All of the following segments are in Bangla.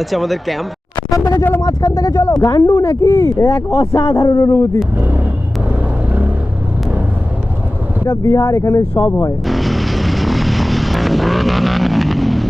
হচ্ছে আমাদের ক্যাম্প মাঝখান থেকে চলো মাঝখান থেকে চলো। গান্ডু নাকি? এক অসাধারণ অনুভূতি। এটা বিহার এখানে সব হয়।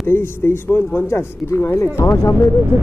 তেইশ তেইশ পয়েন্ট পঞ্চাশ ইটি মাইলেজ আমার সামনে রয়েছে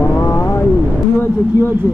ভাই কি হয়েছে কি হয়েছে?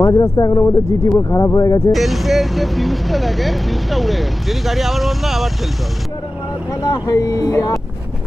মাঝ রাস্তা এখন আমাদের জিটি পুরো খারাপ হয়ে গেছে। সেলফের যে ফিউজটা থাকে ফিউজটা উড়ে গেছে। যদি গাড়ি আবার বন্ধ আবার হবে।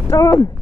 কিছু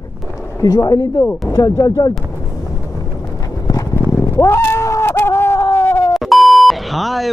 হয়নি তো চল চল চল ও hi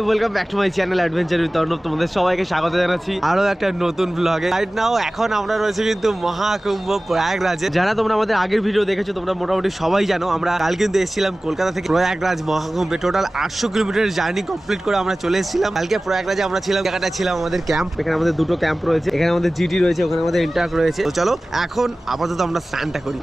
welcome back to my channel adventure with Arnab তোমাদের সবাইকে স্বাগত জানাচ্ছি আরও একটা নতুন ব্লগে রাইট নাও এখন আমরা রয়েছে কিন্তু মহাকুম্ভ প্রয়াগরাজে। যারা তোমরা আমাদের আগের ভিডিও দেখেছ, তোমরা মোটামুটি সবাই জানো, আমরা কাল কিন্তু এসেছিলাম কলকাতা থেকে প্রয়াগরাজ মহাকুম্ভে। টোটাল আটশো কিলোমিটার জার্নি কমপ্লিট করে আমরা চলে এসেছিলাম। কালকে প্রয়াগরাজে আমরা ছিলাম, জায়গাটা ছিলাম আমাদের ক্যাম্প এখানে আমাদের দুটো ক্যাম্প রয়েছে। এখানে আমাদের জিটি রয়েছে, ওখানে আমাদের ইন্টার্ক রয়েছে। তো চলো, এখন আপাতত আমরা স্নানটা করি।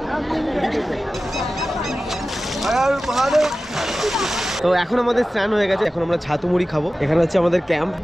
তো এখন আমাদের স্নান হয়ে গেছে, এখন আমরা ছাতু মুড়ি খাব। এখানে হচ্ছে আমাদের ক্যাম্প।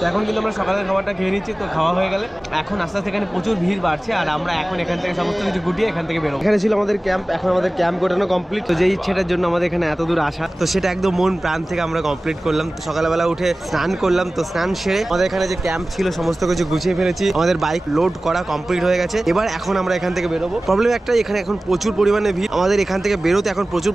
তো এখন কিন্তু আমরা সকালের খাবারটা খেয়ে নিচ্ছি তো খাওয়া হয়ে গেলে। এখন আস্তে আস্তে এখানে প্রচুর ভিড় বাড়ছে আর আমরা এখন এখান থেকে সমস্ত কিছু গুটিয়ে এখান থেকে বেরোবো। এখানে ছিল আমাদের ক্যাম্প এখন আমাদের ক্যাম্প গোটানো কমপ্লিট তো যেই ইচ্ছেটার জন্য আমাদের এখানে এত দূর আসা তো সেটা একদম মন প্রাণ থেকে আমরা কমপ্লিট করলাম। তো সকালবেলা উঠে স্নান করলাম তো স্নান সেরে আমাদের এখানে যে ক্যাম্প ছিল সমস্ত কিছু গুছিয়ে ফেলেছি। আমাদের বাইক লোড করা কমপ্লিট হয়ে গেছে। এবার এখন আমরা এখান থেকে বেরোবো। প্রবলেম একটাই এখানে এখন প্রচুর পরিমাণে ভিড়। আমাদের এখান থেকে বেরোতে এখন প্রচুর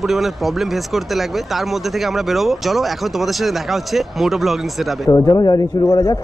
পরিমাণে প্রবলেম ফেস করতে লাগবে। তার মধ্যে থেকে আমরা বেরোবো। চলো এখন তোমাদের সাথে দেখা হচ্ছে মোটো ব্লগিং সেট তো চলো জার্নি শুরু করা যাক।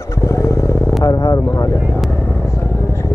হর হর মহাদেব।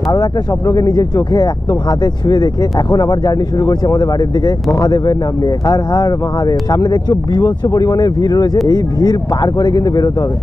আরও একটা স্বপ্নকে নিজের চোখে একদম হাতে ছুঁয়ে দেখে এখন আবার জার্নি শুরু করছি আমাদের বাড়ির দিকে মহাদেবের নাম নিয়ে। হর হর মহাদেব। সামনে দেখছ বিভৎস পরিমাণের ভিড় রয়েছে। এই ভিড় পার করে কিন্তু বেরোতে হবে।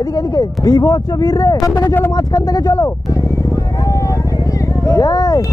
এদিকে এদিকে। বিভৎস ভিড় রে। এখান থেকে চলো, মাঝখান থেকে চলো।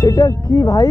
এটা কি ভাই?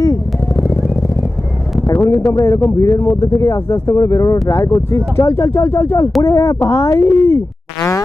এখন কিন্তু আমরা এরকম ভিড়ের মধ্যে থেকে আস্তে আস্তে করে বেরোনোর ট্রাই করছি। চল চল চল চল চল। ওরে ভাই!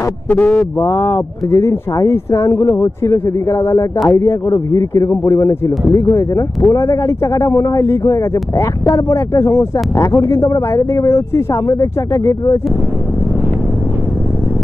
বাপরে বাপ। যেদিন শাহি স্নানগুলো হচ্ছিল, সেদিনকার তাহলে একটা আইডিয়া করো, ভিড় কীরকম পরিমাণে ছিল। লিক হয়েছে না? পোলাতে গাড়ির চাকাটা মনে হয় লিক হয়ে গেছে। একটার পর একটা সমস্যা। এখন কিন্তু আমরা বাইরে থেকে বেরোচ্ছি, সামনে দেখছ একটা গেট রয়েছে।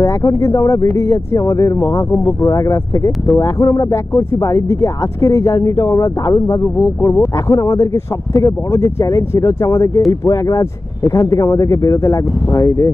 তো এখন কিন্তু আমরা বেরিয়ে যাচ্ছি আমাদের মহাকুম্ভ প্রয়াগরাজ থেকে। তো এখন আমরা ব্যাক করছি বাড়ির দিকে। আজকের এই জার্নিটাও আমরা দারুণভাবে উপভোগ করব। এখন আমাদেরকে সব থেকে বড় যে চ্যালেঞ্জ সেটা হচ্ছে আমাদেরকে এই প্রয়াগরাজ এখান থেকে আমাদেরকে বেরোতে লাগবে। ভাই রে,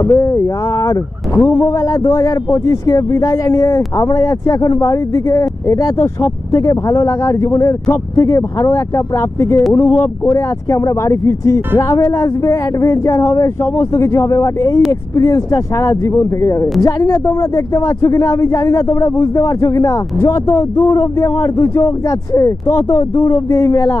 আবে ইয়ার কুম্ভ মেলা দু হাজার পঁচিশকে বিদায় জানিয়ে আমরা যাচ্ছি এখন বাড়ির দিকে। এটা তো সব থেকে ভালো লাগার জীবনের সব থেকে ভালো একটা প্রাপ্তিকে অনুভব করে আজকে আমরা বাড়ি ফিরছি। ট্রাভেল আসবে অ্যাডভেঞ্চার হবে, সমস্ত কিছু হবে বাট এই এক্সপিরিয়েন্সটা সারা জীবন থেকে যাবে। জানি না তোমরা দেখতে পাচ্ছ কিনা, আমি জানি না তোমরা বুঝতে পারছ কিনা। যত দূর অব্দি আমার দু চোখ যাচ্ছে, তত দূর অব্দি এই মেলা।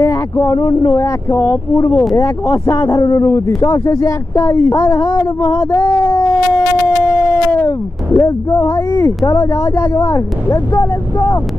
এ এক অনন্য, এক অপূর্ব, এক অসাধারণ অনুভূতি। সবশেষে একটাই, হর হর মহাদেব! ভাই। চলো, যাওয়া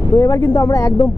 তো এবার কিন্তু আমরা একদম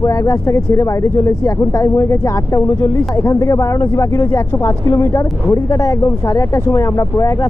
ছেড়ে বাইরে এখন টাইম হয়ে গেছে আটটা উনচল্লিশ। এখান থেকে বাকি রয়েছে একশো পাঁচ কিলোমিটার। কাটা একদম সাড়ে আটটার সময় আমরা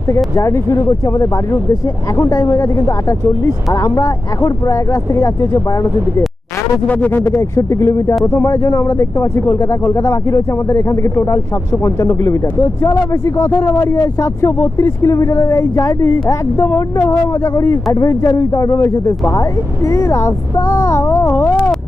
থেকে জার্নি শুরু করছি আমাদের বাড়ির উদ্দেশ্যে। এখন টাইম হয়ে গেছে কিন্তু আটটা চল্লিশ। আর আমরা এখন প্রয়াগরাজ থেকে যাচ্ছি হচ্ছে বারাণসীর দিকে। বাকি এখান থেকে একষট্টি কিলোমিটার প্রথমবারের জন্য আমরা দেখতে পাচ্ছি কলকাতা কলকাতা বাকি রয়েছে আমাদের এখান থেকে টোটাল সাতশো পঞ্চান্ন কিলোমিটার তো চলো বেশি কথা না বাড়িয়ে সাতশো বত্রিশ কিলোমিটারের এই জার্নি একদম অন্যভাবে মজা করি অ্যাডভেঞ্চার উইথ অর্ণবের সাথে ভাই কি রাস্তা ও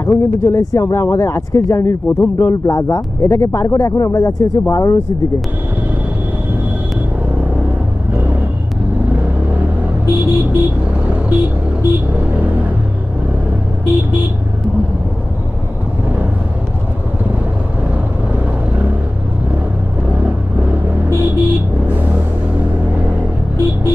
এখন কিন্তু চলে এসেছি আমরা আমাদের আজকের জার্নির প্রথম টোল প্লাজা এটাকে পার করে এখন আমরা যাচ্ছি হচ্ছে বারাণসীর দিকে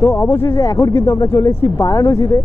তো অবশেষে এখন কিন্তু আমরা চলে এসেছি বারাণসীতে।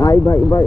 ভাই ভাই ভাই।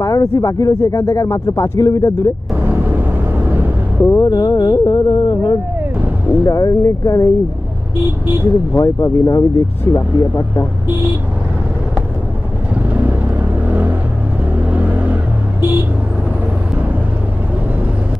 বারাণসী বাকি রয়েছে এখান থেকে আর মাত্র পাঁচ কিলোমিটার দূরে। ভয় পাবি না, আমি দেখছি বাকি ব্যাপারটা।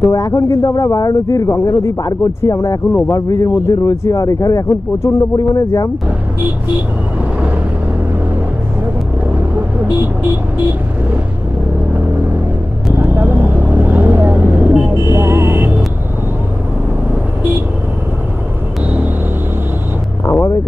তো এখন কিন্তু আমরা বারাণসীর গঙ্গা নদী পার করছি, আমরা এখন ওভারব্রিজের মধ্যে রয়েছি আর এখানে এখন প্রচণ্ড পরিমাণে জ্যাম।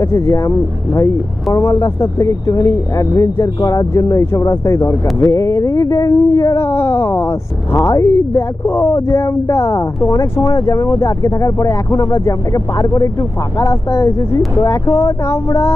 গেছে জ্যাম। ভাই, নর্মাল রাস্তার থেকে একটুখানি অ্যাডভেঞ্চার করার জন্য এইসব রাস্তাই দরকার। ভেরি ডেঞ্জারাস ভাই, দেখো জ্যামটা। তো অনেক সময় জ্যামের মধ্যে আটকে থাকার পরে এখন আমরা জ্যামটাকে পার করে একটু ফাঁকা রাস্তায় এসেছি। তো এখন আমরা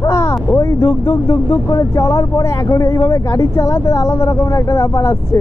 ওই ধুক ধুক ধুক ধুক করে চলার পরে এখন এইভাবে গাড়ি চালাতে আলাদা রকমের একটা ব্যাপার আসছে।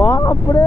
বাপরে!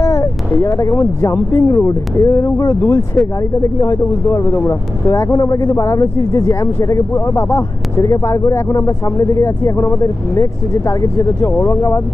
এই জায়গাটা কেমন জাম্পিং রোড এরকম করে দুলছে, গাড়িটা দেখলে হয়তো বুঝতে পারবে তোমরা। তো এখন আমরা কিন্তু বারাণসীর যে জ্যাম সেটাকে বাবা, সেটাকে পার করে এখন আমরা সামনে দিকে যাচ্ছি। এখন আমাদের নেক্সট যে টার্গেট সেটা হচ্ছে ঔরঙ্গাবাদ।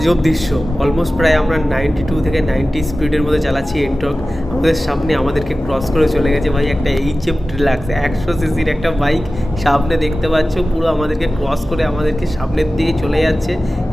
আজব দৃশ্য অলমোস্ট প্রায় আমরা নাইনটি টু থেকে নাইনটি স্পিডের মধ্যে চালাচ্ছি এনটক আমাদের সামনে আমাদেরকে ক্রস করে চলে গেছে ভাই একটা এইচ এফ ডিলাক্স একশো সিসির একটা বাইক সামনে দেখতে পাচ্ছ পুরো আমাদেরকে ক্রস করে আমাদেরকে সামনের দিকে চলে যাচ্ছে।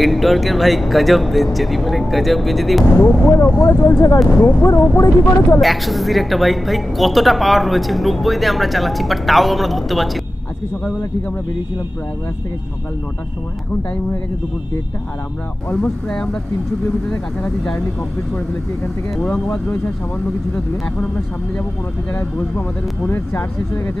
এনটর্কের ভাই গজব বেচে মানে গজব বেচে দিই নব্বই ওপরে চলছে গাড়ি নব্বই ওপরে কি করে চলে? একশো সিসির একটা বাইক ভাই কতটা পাওয়ার রয়েছে? নব্বইতে আমরা চালাচ্ছি বাট তাও আমরা ধরতে পারছি। আজকে সকালবেলা ঠিক আমরা বেরিয়েছিলাম প্রয়াগরাজ থেকে সকাল নটার সময়। এখন টাইম হয়ে গেছে দুপুর দেড়টা আর আমরা অলমোস্ট প্রায় আমরা তিনশো কিলোমিটারের কাছাকাছি জার্নি কমপ্লিট করে ফেলেছি। এখান থেকে ঔরঙ্গাবাদ রয়েছে আর সামান্য কিছুটা দূরে। এখন আমরা সামনে যাব, কোনো একটা জায়গায় বসবো। আমাদের ফোনের চার্জ শেষ হয়ে গেছে,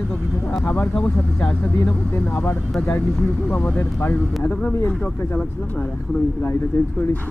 তো কিছুটা খাবার খাব, সাথে চার্জটা দিয়ে নেব দেন আবার আমরা জার্নি শুরু করব আমাদের বাড়ির রুটে এতক্ষণ আমি এনটকটা চালাচ্ছিলাম আর এখন আমি গাড়িটা চেঞ্জ করে নিচ্ছি।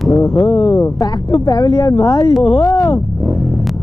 ভাই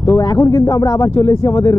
তো এখন কিন্তু আমরা আবার চলে এসেছি আমাদের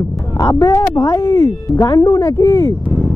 আবে ভাই, গান্ডু নাকি?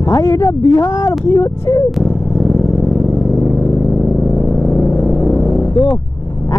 ভাই, এটা বিহার, কি হচ্ছে? তো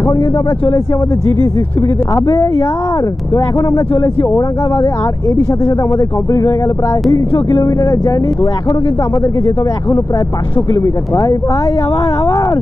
এখন কিন্তু আমরা চলে এসেছি আমাদের জিডি সিক্সটি ফিটিতে আবে ইয়ার, তো এখন আমরা চলে এসেছি ঔরঙ্গাবাদে, আর এরই সাথে সাথে আমাদের কমপ্লিট হয়ে গেল প্রায় তিনশো কিলোমিটারের জার্নি তো এখনও কিন্তু আমাদেরকে যেতে হবে এখনও প্রায় পাঁচশো কিলোমিটার। ভাই ভাই, আবার আবার!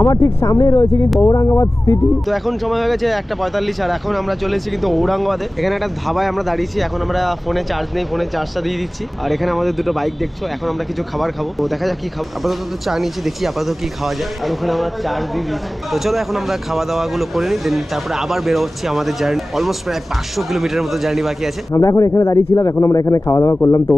আমার ঠিক সামনেই রয়েছে কিন্তু ঔরঙ্গাবাদ সিটি তো এখন সময় হয়ে গেছে একটা পঁয়তাল্লিশ আর এখন আমরা চলে এসেছি কিন্তু ঔরঙ্গাবাদে। এখানে একটা ধাবায় আমরা দাঁড়িয়েছি এখন আমরা ফোনে চার্জ নেই ফোনে চার্জটা দিয়ে দিচ্ছি। আর এখানে আমাদের দুটো বাইক দেখছ এখন আমরা কিছু খাবার খাব। তো দেখা যাক কি খাব। আপাতত তো চা নিয়েছি দেখি আপাতত কি খাওয়া যায়। আর ওখানে আমরা চার্জ দিয়ে দিচ্ছি তো চলো এখন আমরা খাওয়া দাওয়াগুলো করে নিই দেন তারপরে আবার বেরো হচ্ছি আমাদের জার্নি অলমোস্ট প্রায় পাঁচশো কিলোমিটার মতো জার্নি বাকি আছে। আমরা এখন এখানে দাঁড়িয়েছিলাম এখন আমরা এখানে খাওয়া দাওয়া করলাম। তো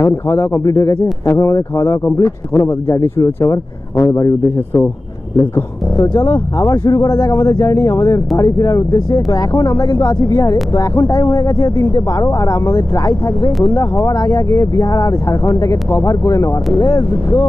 এখন খাওয়া দাওয়া কমপ্লিট হয়ে গেছে। এখন আমাদের খাওয়া দাওয়া কমপ্লিট এখন আমাদের জার্নি শুরু হচ্ছে আবার আমাদের বাড়ির উদ্দেশ্যে। তো তো চলো, আবার শুরু করা যাক আমাদের জার্নি আমাদের বাড়ি ফেরার উদ্দেশ্যে। তো এখন আমরা কিন্তু আছি বিহারে। তো এখন টাইম হয়ে গেছে তিনটে বারো, আর আমাদের ট্রাই থাকবে সন্ধ্যা হওয়ার আগে আগে বিহার আর ঝাড়খণ্ডটাকে কভার করে নেওয়ার। লেটস গো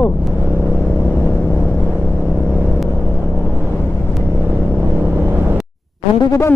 অন্ধকার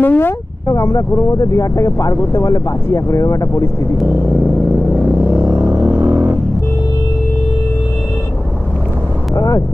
আমরা কোনো মতে বিহারটাকে পার করতে পারলে বাঁচি এখন, এরকম একটা পরিস্থিতি।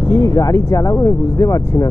কি গাড়ি চালাবো আমি বুঝতে পারছি না।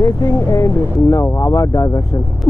রেসিং এন্ড নাও আবার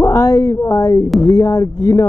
ভাই ভাই, বিহার কি না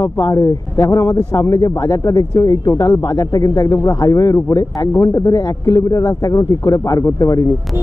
আমাদের সামনে যে বাজারটা এই টোটাল বাজারটা কিন্তু একদম পুরো উপরে। এক ঘণ্টা ধরে এক কিলোমিটার রাস্তা এখনও ঠিক করে পার করতে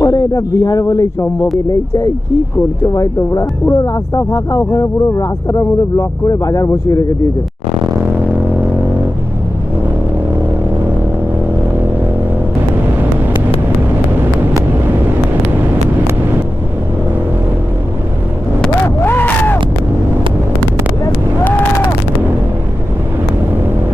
পরে এটা বিহার বলেই সম্ভব। নেই, চাই, কি করছ ভাই তোমরা? পুরো রাস্তা ফাঁকা, ওখানে পুরো রাস্তাটার মধ্যে ব্লক করে বাজার বসিয়ে রেখে দিয়েছে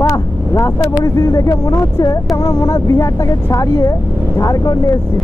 বাহ রাস্তার পরিস্থিতি দেখে মনে হচ্ছে আমরা মনে হয় বিহারটাকে ছাড়িয়ে ঝাড়খণ্ডে এসেছি।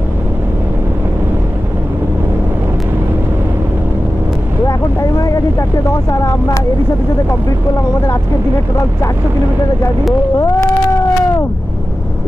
তো এখন টাইম হয়ে গেছে চারটে দশ আর আমরা এরই সাথে সাথে কমপ্লিট করলাম। আমাদের আজকের দিনে টোটাল চারশো কিলোমিটারের যাবি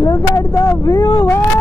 লুক এট দ্য ভিউ ভাই!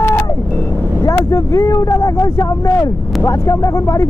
বাড়ি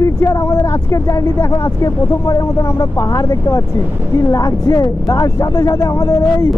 কি লাগছে? তার সাথে সাথে আমাদের এই!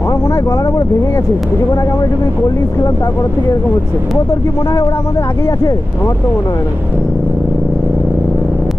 আমার মনে হয় গলার ভেঙে গেছে। আমরা একটু খেলাম, তারপর থেকে এরকম হচ্ছে। তোর কি মনে হয় ওরা আমাদের আগেই আছে? আমার তো মনে হয় না।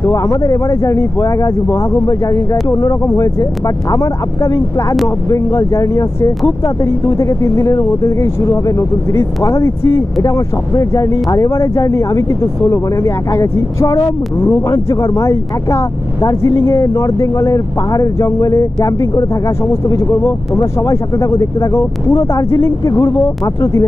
তো আমাদের এবারে জার্নি প্রয়াগরাজ মহাকুম্ভের জার্নিটা একটু অন্যরকম হয়েছে বাট আমার upcoming plan north Bengal journey আসছে খুব তাড়াতাড়ি, দুই থেকে তিন দিনের মধ্যে থেকেই শুরু হবে নতুন সিরিজ কথা দিচ্ছি, এটা আমার স্বপ্নের জার্নি আর এবারের জার্নি আমি কিন্তু সোলো মানে আমি একা গেছি। চরম রোমাঞ্চকর ভাই একা দার্জিলিং এ নর্থ বেঙ্গলের পাহাড়ের জঙ্গলে ক্যাম্পিং করে থাকা, সমস্ত কিছু করব। তোমরা সবাই সাথে থাকো, দেখতে থাকো। পুরো দার্জিলিং কে ঘুরবো মাত্র তিন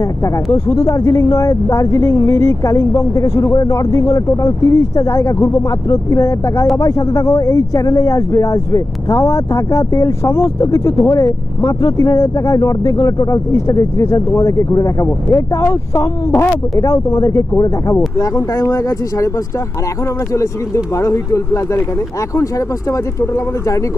হাজার টাকায়। তো শুধু দার্জিলিং নয়, দার্জিলিং, মিরিক, কালিম্পং থেকে শুরু করে নর্থ বেঙ্গলের টোটাল তিরিশটা জায়গা ঘুরবো মাত্র তিন হাজার টাকায়। সবাই সাথে থাকো, এই চ্যানেলেই আসবে আসবে। খাওয়া, থাকা, তেল, সমস্ত কিছু ধরে মাত্র তিন হাজার টাকায় নর্থ বেঙ্গলের টোটাল তিরিশটা ডেস্টিনেশন তোমাদেরকে ঘুরে দেখাবো। এটাও সম্ভব! এটাও তোমাদেরকে করে দেখাবো। তো এখন টাইম হয়ে গেছে সাড়ে পাঁচটা। আর এখন আমরা চলে এসেছি কিন্তু বারোহি টোল প্লাজার এখানে। এখন সাড়ে পাঁচটা বাজে টোটাল আমাদের জার্নি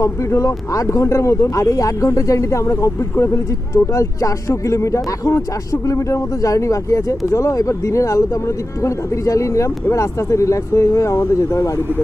কমপ্লিট হলো আট ঘণ্টার মতন। আর এই আট ঘণ্টার জার্নিতে আমরা কমপ্লিট করে ফেলেছি টোটাল চারশো কিলোমিটার। এখনও চারশো কিলোমিটার মতো জার্নি বাকি আছে। চলো, এবার দিনের আলোতে আমরা একটুখানি তাড়াতাড়ি চালিয়ে নিলাম। এবার আস্তে আস্তে রিল্যাক্স হয়ে হয়ে আমাদের যেতে হবে বাড়ির দিকে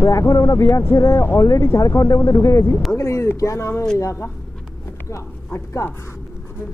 তো এখন আমরা বিহার ছেড়ে অলরেডি ঝাড়খণ্ডের মধ্যে ঢুকে গেছি। আঙ্কেল কে নাম আটকা। আটকা?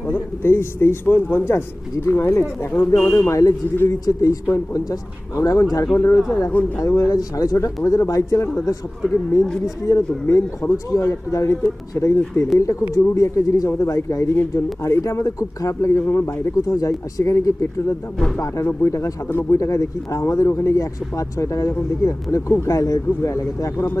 কত? তেইশ তেইশ পয়েন্ট পঞ্চাশ জিটি মাইলেজ এখন অবধি আমাদের মাইলেজ জিটিতে দিচ্ছে তেইশ পয়েন্ট পঞ্চাশ। আমরা এখন ঝাড়খণ্ডে রয়েছে আর এখন টাইম হয়ে গেছে সাড়ে ছটা। আমরা যারা বাইক চালান, তাদের সব থেকে মেন জিনিস কি জানো তো? মেন খরচ কি হয় একটা জার্নিতে সেটা কিন্তু তেল। তেলটা খুব জরুরি একটা জিনিস আমাদের বাইক রাইডিং এর জন্য। আর এটা আমাদের খুব খারাপ লাগে যখন আমরা বাইরে কোথাও যাই, আর সেখানে গিয়ে পেট্রোলের দাম মাত্র আটানব্বই টাকা, সাতানব্বই টাকা দেখি। আর আমাদের ওখানে গিয়ে একশো পাঁচ, ছয় টাকা যখন দেখি না মানে খুব গায়ে লাগে, খুব গায়ে লাগে। তো এখন আমরা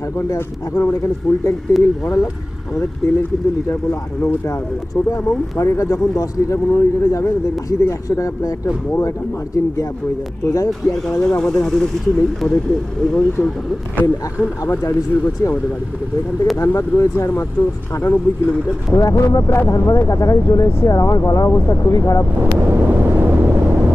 ঝাড়খণ্ডে আছি। এখন আমরা এখানে ফুল ট্যাঙ্ক তেল ভরালাম। আমাদের তেলের কিন্তু লিটার বলো আটানব্বই টাকা করে। ছোট অ্যামাউন্ট বাট এটা যখন দশ লিটার, পনেরো লিটারে যাবে দেখবেন আশি থেকে একশো টাকা প্রায় একটা বড় একটা মার্জিন গ্যাপ হয়ে যায়। তো যাই হোক, কি আর করা যাবে? আমাদের হাতে তো কিছু নেই। আমাদেরকে এইভাবেই চলতে হবে। Then এখন আবার জার্নি শুরু করছি আমাদের বাড়ি থেকে। তো এখান থেকে ধানবাদ রয়েছে আর মাত্র আটানব্বই কিলোমিটার। তো এখন আমরা প্রায় ধানবাদের কাছাকাছি চলে এসেছি আর আমার গলার অবস্থা খুবই খারাপ।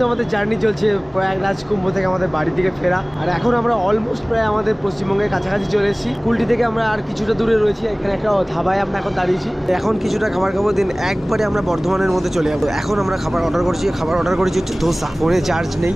কিন্তু আমাদের জার্নি চলছে প্রয়াগরাজ কুম্ভ থেকে আমাদের বাড়ি থেকে ফেরা। আর এখন আমরা অলমোস্ট প্রায় আমাদের পশ্চিমবঙ্গের কাছাকাছি চলে এসেছি। কুলটি থেকে আমরা আর কিছুটা দূরে রয়েছি, এখানে একটা ধাবায় আমরা এখন দাঁড়িয়েছি। এখন কিছুটা খাবার খাব দিন একবারে আমরা বর্ধমানের মধ্যে চলে যাব। এখন আমরা খাবার অর্ডার করছি, খাবার অর্ডার করেছি হচ্ছে ধোসা। ফোনে চার্জ নেই।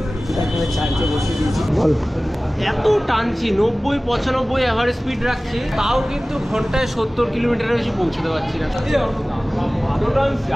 এত টানছি, নব্বই, পঁচানব্বই অ্যাভারেজ স্পিড রাখছি, তাও কিন্তু ঘন্টায় সত্তর কিলোমিটারের বেশি পৌঁছতে পারছি না।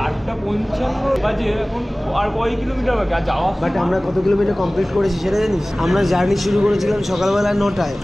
আটটা পঞ্চান্ন বাজে এখন আর কয় কিলোমিটার বাকি? আর যাওয়া বাট আমরা কত কিলোমিটার কমপ্লিট করেছি সেটা জানিস? আমরা জার্নি শুরু করেছিলাম সকালবেলা নটায়।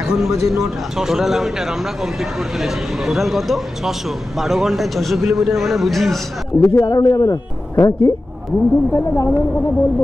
এখন বাজে নটা। টোটাল কিলোমিটার আমরা কমপ্লিট করে ফেলেছি টোটাল কত? ছশো। বারো ঘন্টায় ছশো কিলোমিটার মানে বুঝিস? বেশি দাঁড়ানো যাবে না। হ্যাঁ কি? ঘুম ঘুম পেলে দাঁড়ানোর কথা বলব।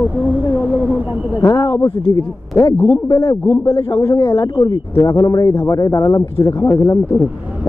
হ্যাঁ অবশ্যই ঠিক আছে। এ ঘুম পেলে ঘুম পেলে সঙ্গে সঙ্গে অ্যালার্ট করবি। তো এখন আমরা এই ধাবাটায় দাঁড়ালাম কিছুটা খাবার খেলাম তো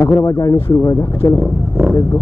এখন আবার জার্নি শুরু করা যাক। চলো লেটস গো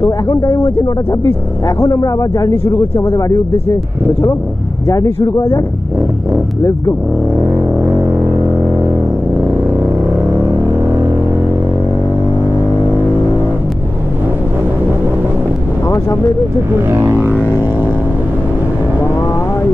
তো এখন টাইম হয়েছে নটা ছাব্বিশ। এখন আমরা আবার জার্নি শুরু করছি আমাদের বাড়ির উদ্দেশ্যে। তো চলো জার্নি শুরু করা যাক। লেটস গো আমার সামনে রয়েছে কুল ভাই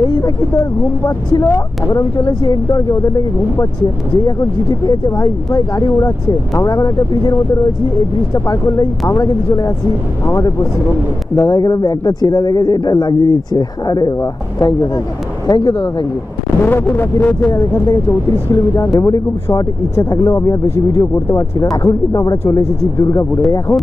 এই নাকি তোর ঘুম পাচ্ছিল? এখন আমি চলে এসেছি এন্টরকে ওদের নাকি ঘুম পাচ্ছে। যেই এখন জিটি পেয়েছে ভাই ভাই গাড়ি উড়াচ্ছে। আমরা এখন একটা ব্রিজের মধ্যে রয়েছি, এই ব্রিজটা পার করলেই আমরা কিন্তু চলে আসি আমাদের পশ্চিমবঙ্গে। দাদা, এখানে একটা ছেলে দেখেছে, এটা লাগিয়ে দিচ্ছে। আরে বাহ। Thank you thank you thank you দাদা থ্যাংক ইউ দুর্গাপুর বাকি রয়েছে এখান থেকে চৌত্রিশ কিলোমিটার। মেমোরি খুব শর্ট ইচ্ছা থাকলেও আমি আর বেশি ভিডিও করতে পারছি না। এখন কিন্তু আমরা চলে এসেছি দুর্গাপুরে। এখন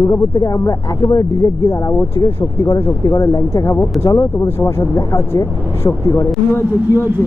দুর্গাপুর থেকে আমরা একেবারে ডিরেক্ট গিয়ে দাঁড়াবো হচ্ছে গিয়ে শক্তিগড়ে শক্তিগড়ে ল্যাংচা খাব। চলো তোমাদের সবার সাথে দেখা হচ্ছে শক্তিগড়ে। কি হয়েছে কি হয়েছে?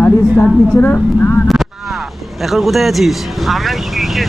গাড়ি স্টার্ট নিচ্ছে না? এখন কোথায় আছিস? আমরা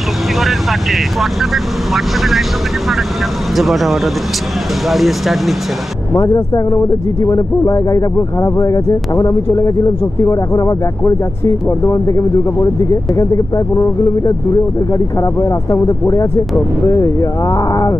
শক্তিগড়ের কাছে। হোয়াটসঅ্যাপে হোয়াটসঅ্যাপে লাইভ লোকেশন পাঠাচ্ছিলাম যে পাঠা পাঠা দিচ্ছে। গাড়ি স্টার্ট নিচ্ছে না। মাঝ রাস্তায় এখন আমাদের জিটি মানে প্রলয় গাড়িটা পুরো খারাপ হয়ে গেছে। এখন আমি চলে গেছিলাম শক্তিগড় এখন আবার ব্যাক করে যাচ্ছি বর্ধমান থেকে আমি দুর্গাপুরের দিকে। এখান থেকে প্রায় পনেরো কিলোমিটার দূরে ওদের গাড়ি খারাপ হয়ে রাস্তার মধ্যে পড়ে আছে। তবে ইয়ার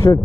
shit,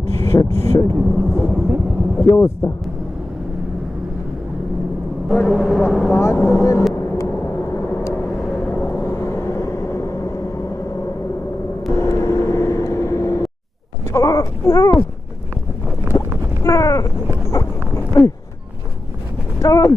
চলুন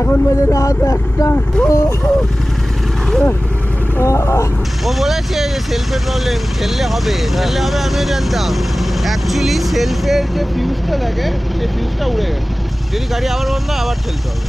এখন বাজে রাত একটা। ও বলেছে যে সেলফের প্রবলেম খেললে হবে। খেললে হবে আমিও জানতাম। অ্যাকচুয়ালি সেলফের যে ফিউজটা থাকে সেই ফিউজটা উড়ে গেছে। যদি গাড়ি আবার বন্ধ আবার ঠেলতে হবে।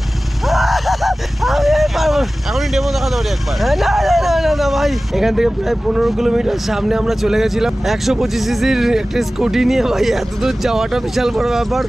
এখনই ডেমো দেখাতে পারি একবার। না না না না না ভাই। এখান থেকে প্রায় পনেরো কিলোমিটার সামনে আমরা চলে গেছিলাম। একশো পঁচিশ সিসির একটা স্কুটি নিয়ে ভাই এত দূর যাওয়াটা বিশাল বড় ব্যাপার।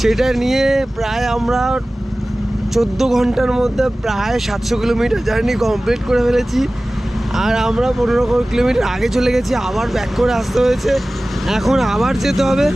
সেটা নিয়ে প্রায় আমরা চোদ্দ ঘণ্টার মধ্যে প্রায় সাতশো কিলোমিটার জার্নি কমপ্লিট করে ফেলেছি। আর আমরা পনেরো কিলোমিটার আগে চলে গেছি আবার ব্যাক করে আসতে হয়েছে। এখন আবার যেতে হবে।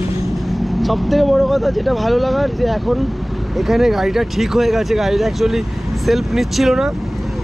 সব থেকে বড়ো কথা যেটা ভালো লাগার যে এখন এখানে গাড়িটা ঠিক হয়ে গেছে, গাড়িটা অ্যাকচুয়ালি সেলফ নিচ্ছিল না।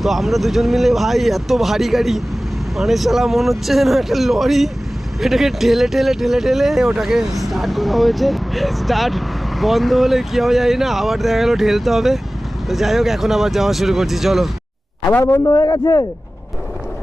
তো আমরা দুজন মিলে, ভাই, এত ভারী গাড়ি। মানে সালা মনে হচ্ছে যেন একটা লরি। এটাকে ঠেলে ঠেলে ঠেলে ঠেলে ওটাকে স্টার্ট করা হয়েছে। স্টার্ট বন্ধ হলে কী হবে জানি না, আবার দেখা গেলো ঠেলতে হবে। তো যাই হোক, এখন আবার যাওয়া শুরু করছি, চলো। আবার বন্ধ হয়ে গেছে?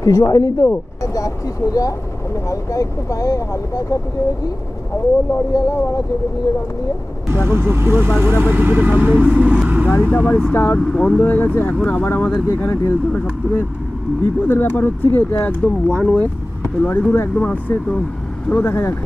কিছু হয়নি তো? যাচ্ছি সোজা, আমি হালকা একটু পায়ে, হালকা চাপে আর ও লরিওয়ালা ওরা চেপে দিয়ে গান দিয়ে এখন শক্তিগড় পার করে আমরা কিছুটা সামনে এসেছি। গাড়িটা আবার স্টার্ট বন্ধ হয়ে গেছে। এখন আবার আমাদেরকে এখানে ঠেলতে হবে। সব বিপদের ব্যাপার হচ্ছে কি, এটা একদম ওয়ান ওয়ে তো লরিগুলো একদম আসছে, তো চলো দেখা যাক।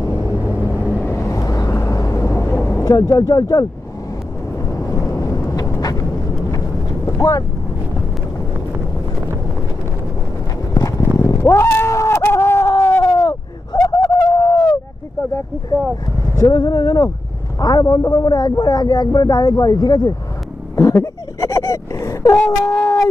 চল চল চল চল। মার শোনো শোনো শোনো। আর বন্ধ করব না, একবারে আগে, একবারে ডাইরেক্ট বাড়ি, ঠিক আছে? ভাই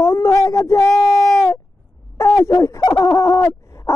বন্ধ হয়ে গেছে।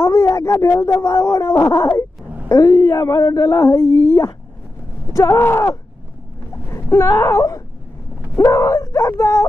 আমি একা ঢেলতে পারব না ভাই। এই আমারও ঢেলা হইয়া চলো। নাও নাও স্টার্ট দাও।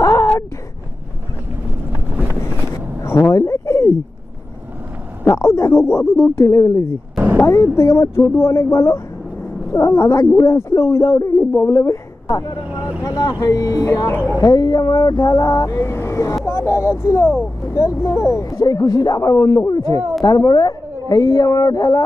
হাট। হয় নাকি? তাও দেখো কত দূর ঠেলে ফেলেছি। ভাই, এর থেকে আমার ছোট অনেক ভালো। লাদাখ ঘুরে আসলো উইদাউট এনি প্রবলেমে এই আমার ঠেলা। সেই খুশিতে আবার বন্ধ করেছে। তারপরে এই আমার ঠেলা।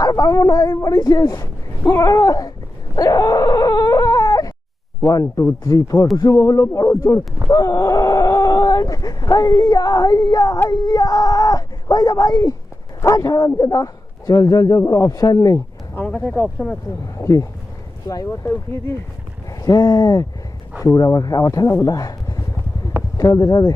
আর পারব না এরপরে শেষ। One two three four Shubho হলো বড় চোর। হাইয়া হাইয়া হাইয়া। হয়ে যা ভাই আর ঠাড়ান দা। চল চল চল কোনো অপশন নেই। আমার কাছে একটা অপশন আছে। কি? ফ্লাইওভারটা উঠিয়ে দিই। হ্যাঁ। সুর আবার আবার ঠেলাবো না ঠেলা দে ঠেলা দে।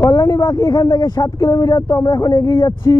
কল্যাণী বাকি এখান থেকে সাত কিলোমিটার তো আমরা এখন এগিয়ে যাচ্ছি।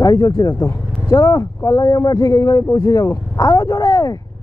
গাড়ি চলছে না তো। চলো কল্যাণী আমরা ঠিক এইভাবে পৌঁছে যাব। আরও জোরে!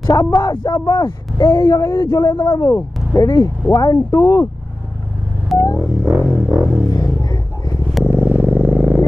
সাব্বাস সাব্বাস! এইভাবে কিন্তু চলে যেতে পারব। রেডি ওয়ান টু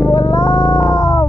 বললাম?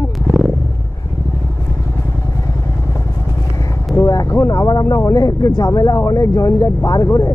তো এখন আবার আমরা অনেক ঝামেলা, অনেক ঝঞ্ঝাট পার করে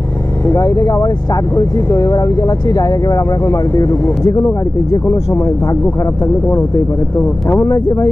গাড়িটাকে আবার স্টার্ট করেছি। তো এবার আমি চালাচ্ছি ডাইরেক্ট এবার আমরা এখন বাড়ি থেকে ঢুকবো। যে কোনো গাড়িতে যে কোনো সময়, ভাগ্য খারাপ থাকলে তোমার হতেই পারে। তো এমন নয় যে ভাই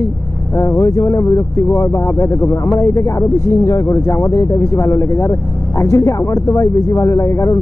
হয়েছে মানে বিরক্তিকর বা এরকম আমরা এটাকে আরও বেশি এনজয় করেছি, আমাদের এটা বেশি ভালো লেগেছে। আর অ্যাকচুয়ালি আমার তো ভাই বেশি ভালো লাগে, কারণ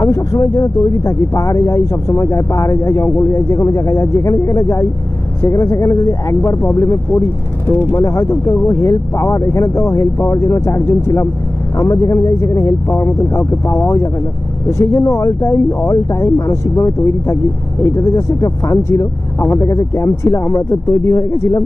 আমি সবসময়ের জন্য তৈরি থাকি। পাহাড়ে যাই, সবসময় যাই, পাহাড়ে যাই, জঙ্গলে যাই যে কোনো জায়গায় যাই, যেখানে যেখানে যাই, সেখানে সেখানে যদি একবার প্রবলেমে পড়ি তো মানে হয়তো কেউ হেল্প পাওয়ার, এখানে তো হেল্প পাওয়ার জন্য চারজন ছিলাম। আমরা যেখানে যাই সেখানে হেল্প পাওয়ার মতন কাউকে পাওয়াও যাবে না। তো সেই জন্য অল টাইম অল টাইম মানসিকভাবে তৈরি থাকি। এইটাতে জাস্ট একটা ফান ছিল। আমাদের কাছে ক্যাম্প ছিল, আমরা তো তৈরি হয়ে গেছিলাম।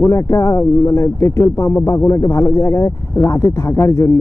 কোনো একটা মানে পেট্রোল পাম্প বা কোনো একটা ভালো জায়গায় রাতে থাকার জন্য।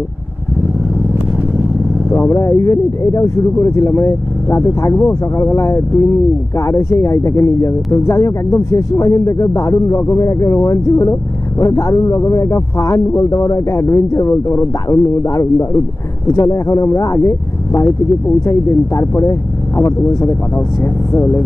তো আমরা ইভেন এটাও শুরু করেছিলাম মানে রাতে থাকব সকালবেলা টুইন কার এসে গাড়িটাকে নিয়ে যাবে। তো যাই হোক, একদম শেষ সময় কিন্তু একটা দারুণ রকমের একটা রোমাঞ্চ হলো মানে দারুণ রকমের একটা ফান বলতে পারো, একটা অ্যাডভেঞ্চার বলতে পারো, দারুণ দারুণ দারুণ। তো চলো এখন আমরা আগে বাড়ি থেকে পৌঁছাই দেন তারপরে আবার তোমাদের সাথে কথা হচ্ছে চলে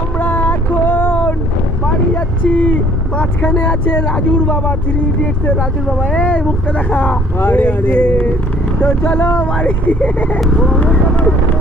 আমরা এখন বাড়ি যাচ্ছি। মাঝখানে আছে রাজুর বাবা থ্রি ইডিয়েটস রাজুর বাবা। এই মুখটা দেখা। তো চলো বাড়ি।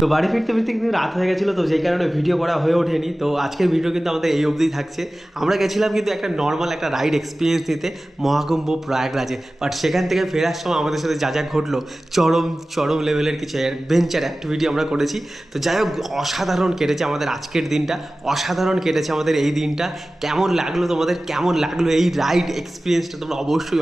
তো বাড়ি ফিরতে ফিরতে কিন্তু রাত হয়ে গেছিল, তো যেই কারণে ভিডিও করা হয়ে ওঠেনি। তো আজকের ভিডিও কিন্তু আমাদের এই অবধি থাকছে। আমরা গেছিলাম কিন্তু একটা নর্মাল একটা রাইড এক্সপিরিয়েন্স নিতে মহাকুম্ভ প্রয়াগরাজে। বাট সেখান থেকে ফেরার সময় আমাদের সাথে যা যা ঘটলো, চরম চরম লেভেলের কিছু অ্যাডভেঞ্চার অ্যাক্টিভিটি আমরা করেছি। তো যাই হোক, অসাধারণ কেটেছে আমাদের আজকের দিনটা, অসাধারণ কেটেছে আমাদের এই দিনটা। কেমন লাগল তোমাদের? কেমন লাগল এই রাইড এক্সপিরিয়েন্সটা তোমরা অবশ্যই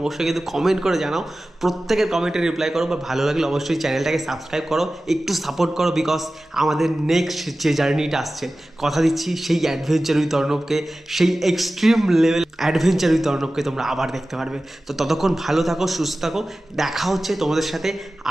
অবশ্যই কিন্তু কমেন্ট করে জানাও। প্রত্যেকের কমেন্টে রিপ্লাই করো, বা ভালো লাগলে অবশ্যই চ্যানেলটাকে সাবস্ক্রাইব করো, একটু সাপোর্ট করো বিকজ আমাদের নেক্সট যে জার্নিটা আসছে, কথা দিচ্ছি, সেই অ্যাডভেঞ্চার উইথ অর্ণবকে সেই এক্সট্রিম লেভেল অ্যাডভেঞ্চার উইথ অর্ণবকে তোমরা আবার দেখতে পারবে। তো ততক্ষণ ভালো থাকো, সুস্থ থাকো, দেখা হচ্ছে তোমাদের সাথে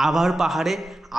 আবার পাহাড়ে,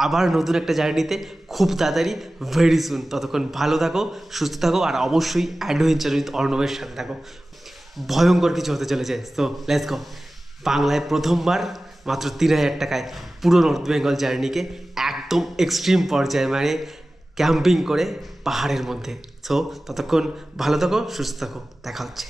আবার নতুন একটা জার্নিতে খুব তাড়াতাড়ি ভেরি সুন ততক্ষণ ভালো থাকো, সুস্থ থাকো, আর অবশ্যই অ্যাডভেঞ্চার উইথ অর্ণবের সাথে থাকো। ভয়ঙ্কর কিছু হতে চলেছে তো লেটস গো বাংলায় প্রথমবার মাত্র তিন হাজার টাকায় পুরো নর্থ বেঙ্গল জার্নিকে একদম এক্সট্রিম পর্যায়ে মানে ক্যাম্পিং করে পাহাড়ের মধ্যে। সো ততক্ষণ ভালো থাকো, সুস্থ থাকো। দেখা হচ্ছে।